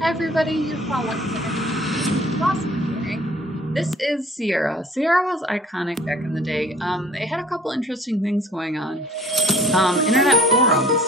Hi everybody, you're following Awesome doing. This is Sierra. Sierra was iconic back in the day. Um, it had a couple interesting things going on. Um, internet forums.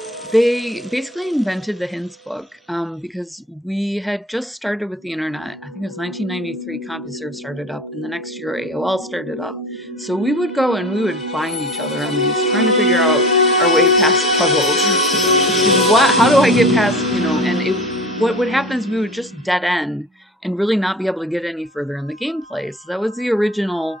They basically invented the hints book um, because we had just started with the internet. I think it was 1993, CompuServe started up, and the next year AOL started up. So we would go and we would find each other on these, trying to figure out our way past puzzles. What? How do I get past? You know, and it, what would happen is we would just dead end and really not be able to get any further in the gameplay. So that was the original.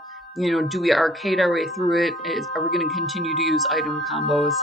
You know, do we arcade our way through it? Is, are we going to continue to use item combos?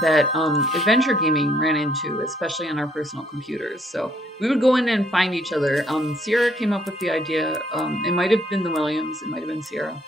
that um, adventure gaming ran into, especially on our personal computers. So we would go in and find each other. Um, Sierra came up with the idea, um, it might have been the Williams, it might have been Sierra,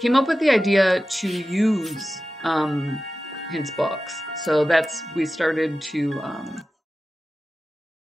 came up with the idea to use um, hints books. So that's, we started to um,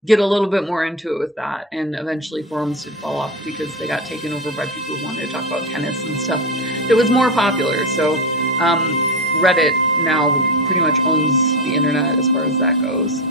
get a little bit more into it with that. And eventually forums did fall off because they got taken over by people who wanted to talk about tennis and stuff that was more popular. So um, Reddit now pretty much owns the internet as far as that goes.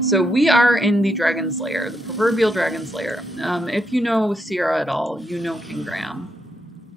So we are in the Dragon's Lair, the proverbial Dragon's Lair. Um, if you know Sierra at all, you know King Graham.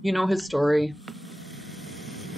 You know his story.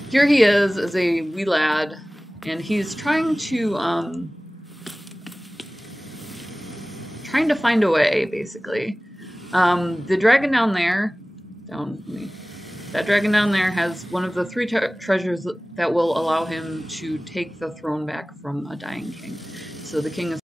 Here he is as a wee lad, and he's trying to um, trying to find a way, basically. Um, the dragon down there, down me, that dragon down there has one of the three treasures that will allow him to take the throne back from a dying king. So the king is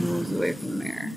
moves away from the mirror.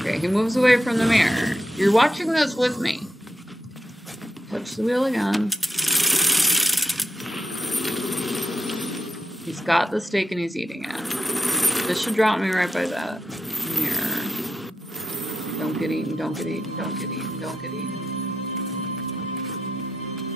Okay, he moves away from the mirror. You're watching this with me. Touch the wheel again. He's got the steak and he's eating it. This should drop me right by that mirror. Don't get eaten, don't get eaten, don't get eaten, don't get eaten.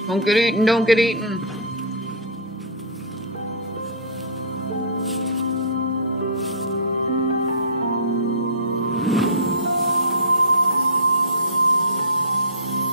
Don't get eaten, don't get eaten.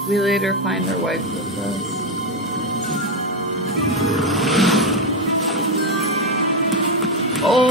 We later find our wife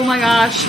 Oh my gosh.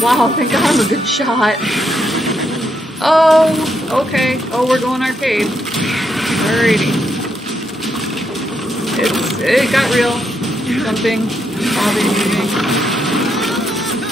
Wow, thank God I'm a good shot. Oh, okay. Oh, we're going arcade. Alrighty. It's, it got real. Something.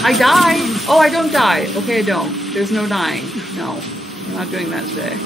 I die. Oh, I don't die. Okay, I don't. There's no dying. No. I'm not doing that today.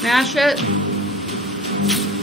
Smash it.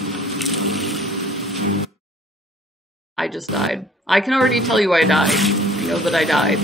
I just died. I can already tell you I died. I know that I died.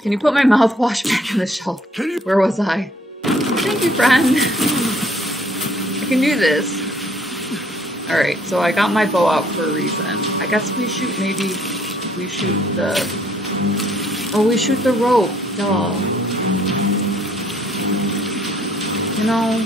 Can you put my mouthwash back in the shelf? Where was I? Thank you, friend. I can do this. Alright, so I got my bow out for a reason. I guess we shoot, maybe, we shoot the... Oh, we shoot the rope. Duh. You know,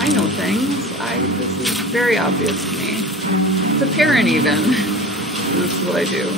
I know things. I, this is very obvious to me the parent even. this is what I do.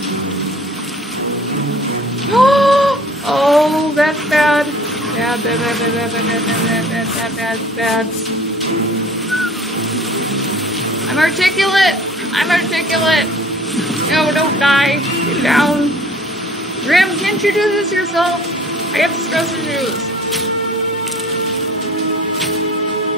oh, that's bad. Bad, bad, bad, bad, bad, bad, bad, bad, bad, bad, bad, bad. I'm articulate. I'm articulate. No, don't die. Get down. Grim, can't you do this yourself? I have stress issues.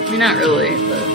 I mean, not really, but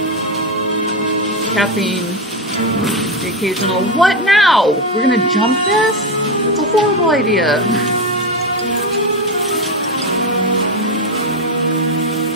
caffeine the occasional, what now? We're gonna jump this? That's a horrible idea.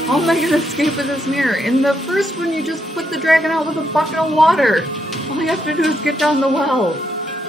How am I gonna escape with this mirror? In the first one, you just put the dragon out with a bucket of water. All you have to do is get down the well.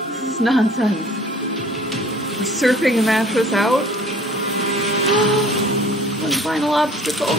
This is nonsense. We're surfing a mattress out. One final obstacle.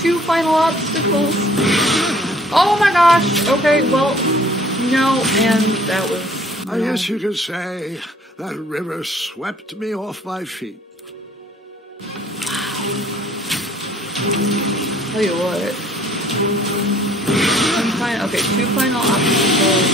Two final obstacles. Oh my gosh! Okay, well, no, and that was. I guess you could say that river swept me off my feet. Tell you what. Okay, two final obstacles.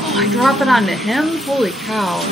Oh, I drop it onto him? Holy cow.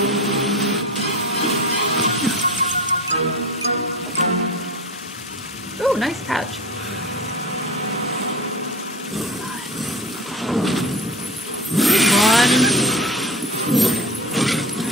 Oh, nice catch.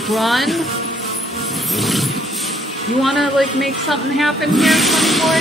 Run. Run. You wanna like make something happen here, funny boy?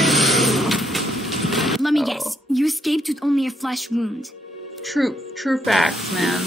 Let me oh. guess. You escaped with only a flesh wound. True, true facts, man.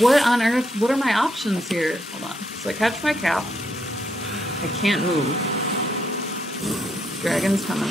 What on earth? What are my options here? Hold on. So I catch my cap. I can't move. Dragon's coming.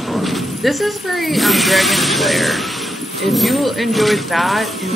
This is very um, Dragon Slayer. If you enjoyed that in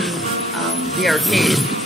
um, the arcade,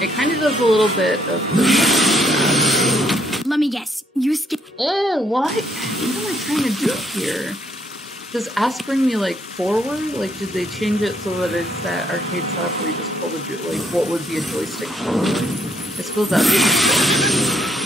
it kind of does a little bit of Let me guess. You skip. Oh, what? What am I trying to do here? Does S bring me like forward? Like, did they change it so that it's that arcade setup where you just pull the like what would be a joystick forward? I suppose that'd be.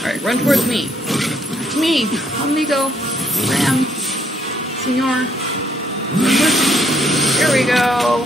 All right, run towards me. Me, amigo, Ram, Senor. Here we go.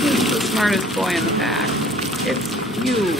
Who's the smartest boy in the pack? It's you.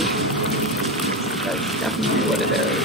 That's definitely what it is.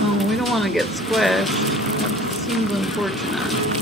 No, we don't want to get squished. That seems unfortunate.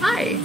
Hi.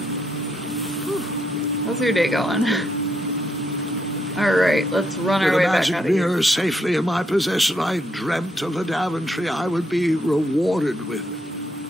How's your day going? All right, let's run With our way back out of here. safely in my possession, I dreamt of the Daventry I would be rewarded with,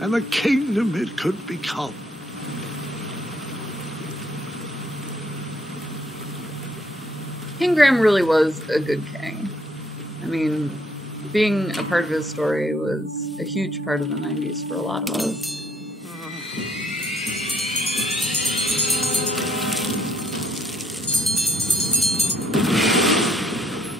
and the kingdom it could become. King Graham really was a good king. I mean, being a part of his story was a huge part of the 90s for a lot of us.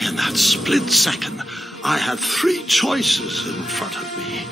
In that split second, I had three choices in front of me.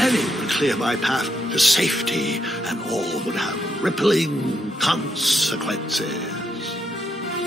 Any would clear my path to safety, and all would have rippling consequences.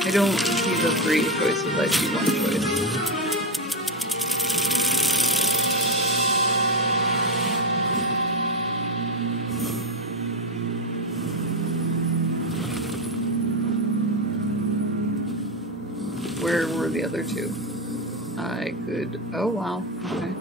I don't see the three choices, I see one choice. Where were the other two? Oh wow. Okay.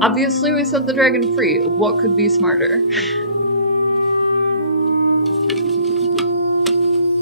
Obviously, we set the dragon free. What could be smarter?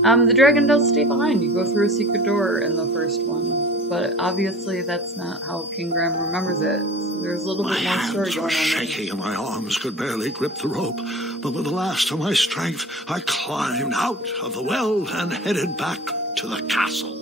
Um, the dragon does stay behind. You go through a secret door in the first one, but obviously that's not how King Graham remembers it. So there's a little my bit more story going on. My shaking and my arms could barely grip the rope, but with the last of my strength, I climbed out of the well and headed back to the castle.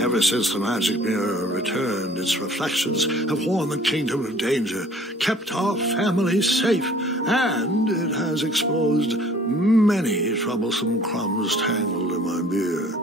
Ever since the magic mirror returned, its reflections have warned the kingdom of danger, kept our family safe, and it has exposed many troublesome crumbs tangled in my beard.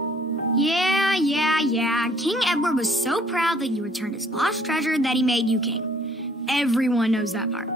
Yeah, yeah, yeah. King Edward was so proud that you returned his lost treasure that he made you king. Everyone knows that part.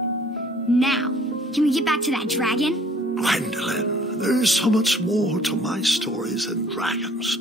Now, can we get back to that dragon? Gwendolyn, there is so much more to my stories than dragons.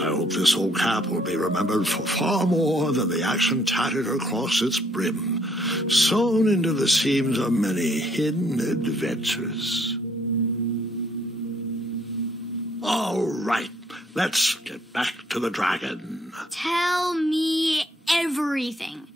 I hope this old cap will be remembered for far more than the action tattered across its brim, sewn into the seams of many hidden adventures. All right, let's get back to the dragon. Tell me everything.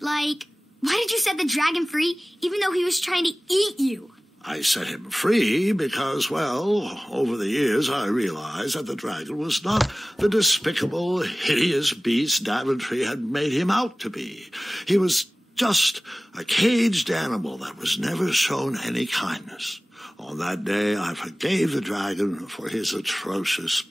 Like, why did you set the dragon free even though he was trying to eat you? I set him free because, well, over the years I realized that the dragon was not the despicable, hideous beast Daventry had made him out to be. He was just a caged animal that was never shown any kindness. On that day, I forgave the dragon for his atrocious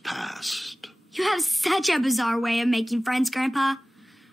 past. You have such a bizarre way of making friends, Grandpa.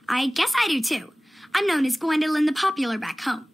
I guess I do too. I'm known as Gwendolyn the Popular back home.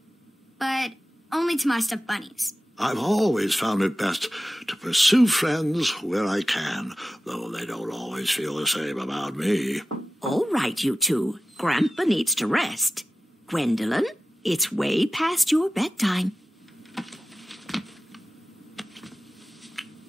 But only to my stuffed bunnies. I've always found it best to pursue friends where I can, though they don't always feel the same about me. All right, you two. Grandpa needs to rest. Gwendolyn, it's way past your bedtime.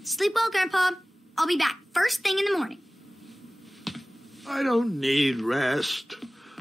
Sleep well, Grandpa. I'll be back first thing in the morning. I don't need rest.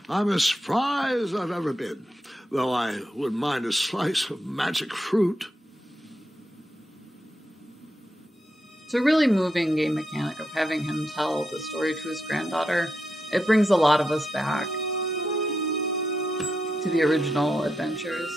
I'm as spry as I've ever been though I would mind a slice of magic fruit. It's a really moving game mechanic of having him tell the story to his granddaughter. It brings a lot of us back to the original adventures.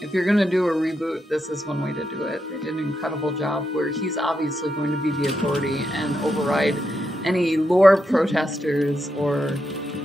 If you're going to do a reboot, this is one way to do it. They did an incredible job where he's obviously going to be the authority and override any lore protesters or,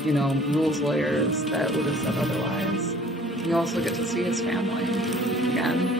you know, rules lawyers that would have said otherwise. You also get to see his family again.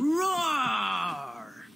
Roar!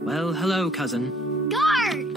Well, hello, cousin. Guard!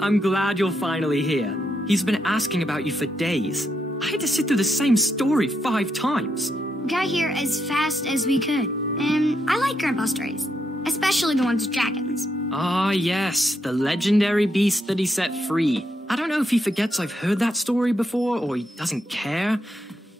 I'm glad you're finally here. He's been asking about you for days. I had to sit through the same story five times. We got here as fast as we could. And I like Grandpa stories, especially the ones with dragons. Ah, yes, the legendary beast that he set free. I don't know if he forgets I've heard that story before or he doesn't care,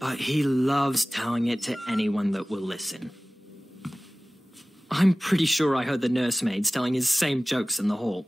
but he loves telling it to anyone that will listen. I'm pretty sure I heard the nursemaids telling his same jokes in the hall.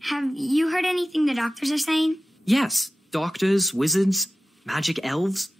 Have you heard anything the doctors are saying? Yes, doctors, wizards, magic elves.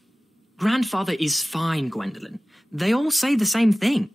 Grandfather is fine, Gwendolyn. They all say the same thing.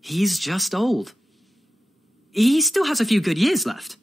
He's just old. He still has a few good years left.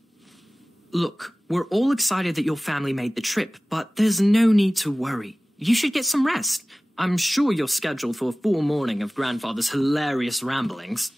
Look, we're all excited that your family made the trip, but there's no need to worry. You should get some rest. I'm sure you're scheduled for a full morning of Grandfather's hilarious ramblings.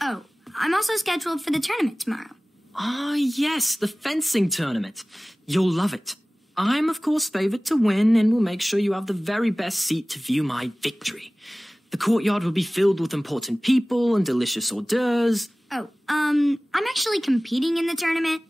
Oh, I'm also scheduled for the tournament tomorrow. Ah, yes, the fencing tournament. You'll love it. I'm, of course, favored to win and will make sure you have the very best seat to view my victory. The courtyard will be filled with important people and delicious hors d'oeuvres. Oh, um, I'm actually competing in the tournament.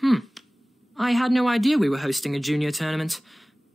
Hmm. I had no idea we were hosting a junior tournament.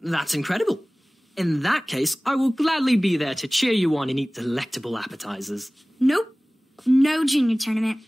That's incredible. In that case, I will gladly be there to cheer you on and eat delectable appetizers. Nope, no junior tournament.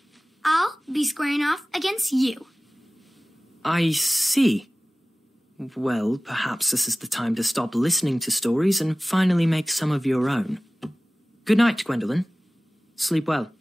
I'll be squaring off against you. I see. Well, perhaps this is the time to stop listening to stories and finally make some of your own. Good night, Gwendolyn. Sleep well.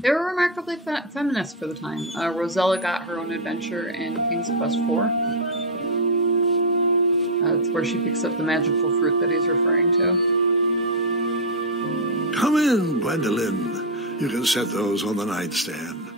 They were remarkably fe- feminist for the time. Uh, Rosella got her own adventure in King's Quest IV. Uh, it's where she picks up the magical fruit that he's referring to. Come in, Gwendolyn. You can set those on the nightstand.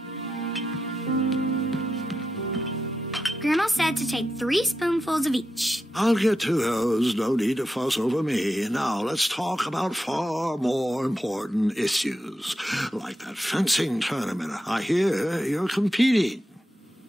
Grandma said to take three spoonfuls of each. I'll get to those. No need to fuss over me. Now let's talk about far more important issues, like that fencing tournament. I hear you're competing.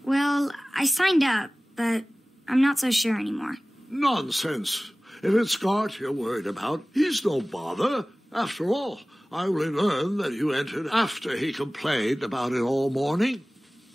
Well, I signed up, but I'm not so sure anymore. Nonsense. If it's Scott you're worried about, he's no bother. After all, I only learned that you entered after he complained about it all morning.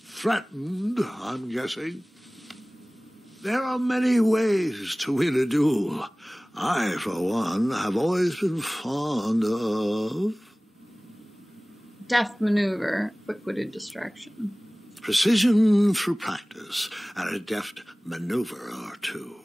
Threatened, I'm guessing. There are many ways to win a duel. I, for one, have always been fond of Deft maneuver, quick-witted distraction. precision through practice and a deft maneuver or two.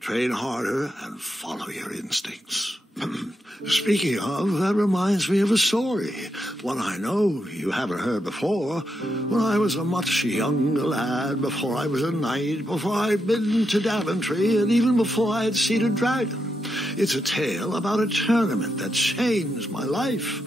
Train harder and follow your instincts. Speaking of, that reminds me of a story, one I know you haven't heard before. When I was a much younger lad, before I was a knight, before I'd been to Daventry, and even before I'd seen a dragon. It's a tale about a tournament that changed my life.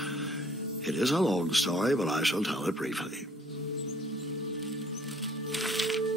It is a long story, but I shall tell it briefly.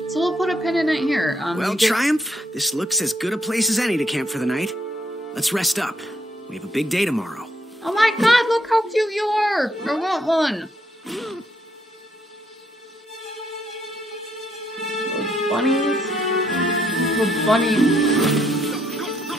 So we'll put a pin in it here. Um, Well, you get- Triumph, this looks as good a place as any to camp for the night. Let's rest up. We have a big day tomorrow. Oh my god, look how cute you are! I want one! Bunnies. Little bunny.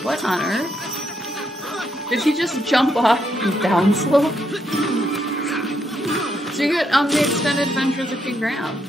What on earth? Did he just jump off the downslope? So you get um, the extended adventures of King Graham,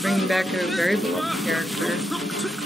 bringing back a very beloved character.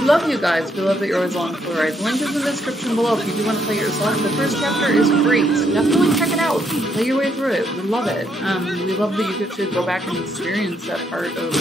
We love you guys. We love that you're always along for the link is in the description below if you do want to play it yourself. The first chapter is great, definitely check it out. Play your way through it. We love it. Um, we love that you get to go back and experience that part of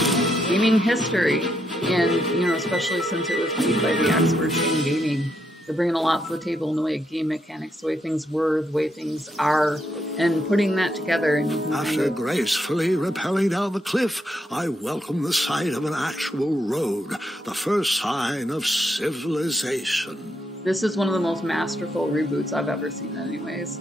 gaming history, and you know, especially since it was made by the experts in gaming They're bringing a lot to the table in the way of game mechanics, the way things were, the way things are, and putting that together. And After gracefully rappelling down the cliff, I welcome the sight of an actual road, the first sign of civilization. This is one of the most masterful reboots I've ever seen, anyways.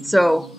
So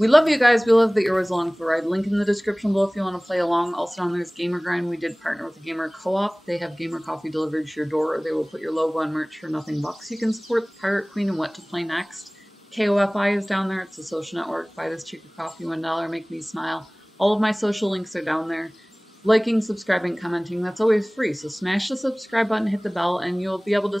we love you guys. We love that you're always along for the ride. Link in the description below if you want to play along. Also on there's Gamer Grind. We did partner with the Gamer Co-op. They have Gamer Coffee delivered to your door, or they will put your logo on merch for nothing bucks. You can support the Pirate Queen and what to play next. Ko-Fi is down there. It's a social network. Buy this cheaper coffee, one dollar. Make me smile. All of my social links are down there. Liking, subscribing, commenting, that's always free. So smash the subscribe button, hit the bell, and you'll be able to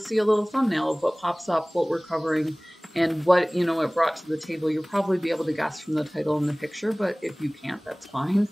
see a little thumbnail of what pops up, what we're covering, and what you know it brought to the table. You'll probably be able to guess from the title and the picture, but if you can't, that's fine.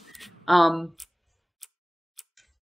Um,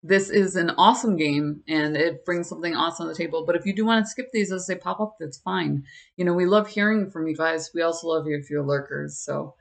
this is an awesome game and it brings something awesome to the table. But if you do want to skip these as they pop up, that's fine. You know, we love hearing from you guys. We also love you if you're lurkers. So,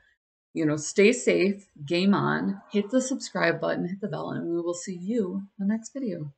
you know, stay safe, game on, hit the subscribe button, hit the bell, and we will see you in the next video.